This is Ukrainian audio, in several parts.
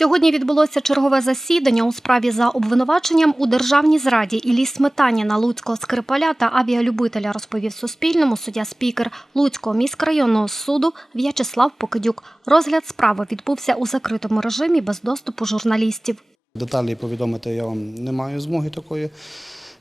Сьогодні відбулося чергове засідання у справі за обвинуваченням у державній зраді Іллі Сметаніна, Луцького скрипаля та авіалюбителя, розповів Суспільному суддя спікер Луцького міськрайонного суду В'ячеслав Покидюк. Розгляд справи відбувся у закритому режимі без доступу журналістів. Деталі повідомити я вам не маю змоги такої.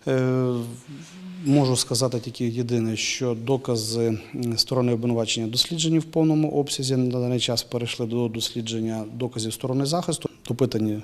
Е, Можу сказати тільки єдине, що докази сторони обвинувачення досліджені в повному обсязі. На даний час перейшли до дослідження доказів сторони захисту. Допитані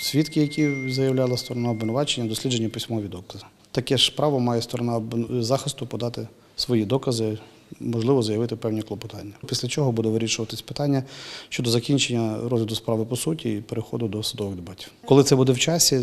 свідки, які заявляла сторона обвинувачення, досліджені письмові докази. Таке ж право має сторона захисту подати свої докази, можливо, заявити певні клопотання. Після чого буде вирішуватись питання щодо закінчення розгляду справи по суті і переходу до судових дебатів. Коли це буде в часі,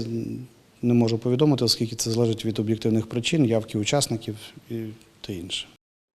не можу повідомити, оскільки це залежить від об'єктивних причин, явки учасників і та інше.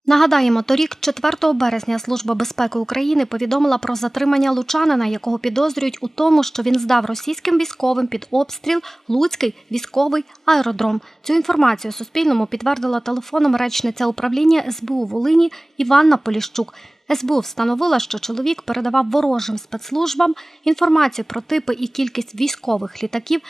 Нагадаємо, торік, 4 березня, Служба безпеки України повідомила про затримання лучанина, якого підозрюють у тому, що він здав російським військовим під обстріл Луцький військовий аеродром. Цю інформацію Суспільному підтвердила телефоном речниця управління СБУ Волині Іванна Поліщук. СБУ встановила, що чоловік передавав ворожим спецслужбам інформацію про типи і кількість військових літаків,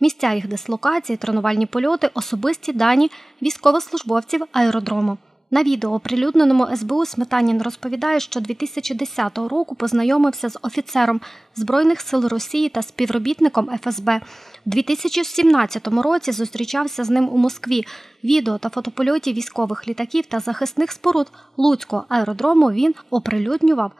місця їх дислокації, тренувальні польоти, особисті дані військовослужбовців аеродрому. На відео, оприлюдненому СБУ, Сметанін розповідає, що 2010 року познайомився з офіцером Збройних сил Росії та співробітником ФСБ. У 2017 році зустрічався з ним у Москві. Відео та фотопольотів військових літаків та захисних споруд Луцького аеродрому він оприлюднював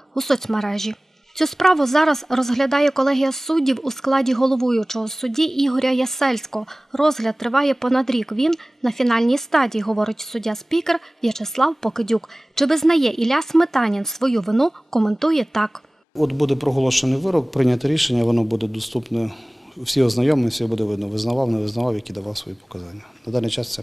у соцмережі. Цю справу зараз розглядає колегія суддів у складі головуючого судді Ігоря Ясельського. Розгляд триває понад рік. Він на фінальній стадії, говорить суддя-спікер В'ячеслав Покидюк. Чи визнає Ілля Сметанін свою вину, коментує так. От буде проголошений вирок, прийнято рішення, воно буде доступне. Всі ознайомлені, всі буде видно, визнавав, не визнавав, які давав свої показання. На даний час це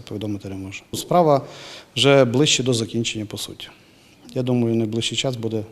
повідомити не можу. Справа вже ближче до закінчення по суті. Я думаю, найближчий час буде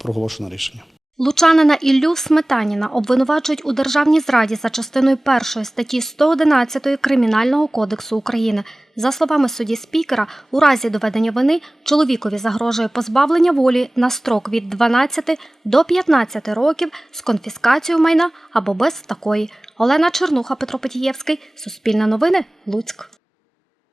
проголошено рішення. Лучанина Іллю Сметаніна обвинувачують у державній зраді за частиною першої статті 111 Кримінального кодексу України. За словами судді спікера, у разі доведення вини чоловікові загрожує позбавлення волі на строк від 12 до 15 років з конфіскацією майна або без такої. Олена Чернуха, Петро Петієвський, Суспільне новини, Луцьк.